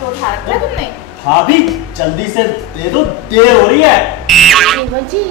पे उठा रखा। है तुमने भाभी जल्दी से दे दो देर हो रही है। देवर जी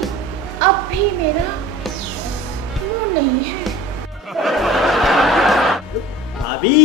अब भी मेरा मुँह नहीं है। भाभी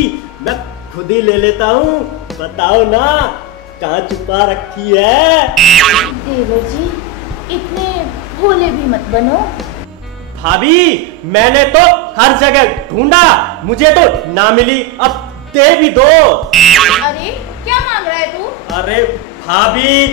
मैं खुद ही ले लेता हूँ। बताओ ना कहाँ छुपा रखी है? देवर जी इतने भोले भी मत बनो। भाभी मैंने तो हर जगह ढूंढा। मुझे तो ना मिली अब दे भी दो। अरे तू अरे भाभी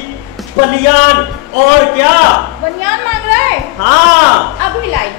बलियान और क्या? बनियान मांग रहा है? हाँ। अभी लाई।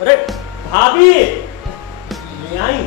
अरे भाभी ले आई।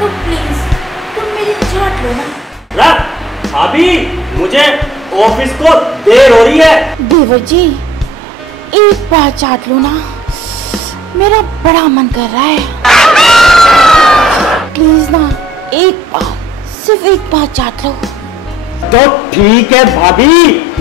तो प्लीज़ तुम मेरी चाट लो ना। रख भाभी मुझे ऑफ़िस को देर हो रही है। देवर जी एक बार चाट लो ना। मेरा बड़ा मन कर रहा है। प्लीज़ ना एक बार सिर्फ़ एक बार चाट लो। तो ठीक है भाभी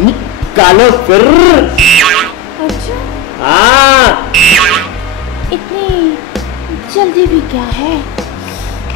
निकालो फिर।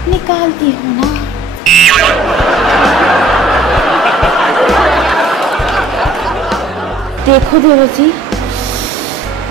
निकालती हूँ ना। देखो देवर जी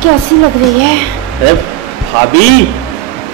कैसी लग रही है? अरे भाभी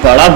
बड़ा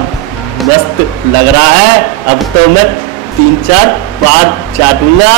मस्त लग रहा है। अब तो मैं तीन चार बार चाटूँगा।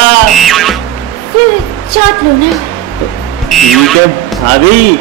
फिर चाट लो ना। ठीक है भाभी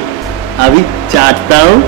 अभी चाटता हूँ।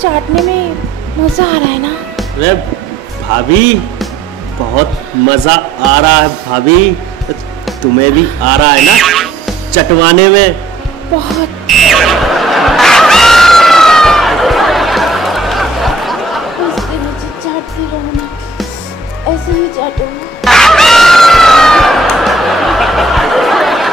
चाटने में मज़ा आ रहा है ना? अरे भाभी बहुत मज़ा आ रहा है भाभी। तुम्हें भी आ रहा है ना? चटवाने में। बहुत। चाटती ऐसे ही चाटो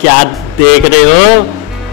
क्या देख रहे हो?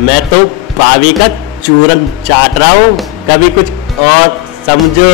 मैं तो भाभी का चूरन चाट रहा हूँ। कभी कुछ और समझो।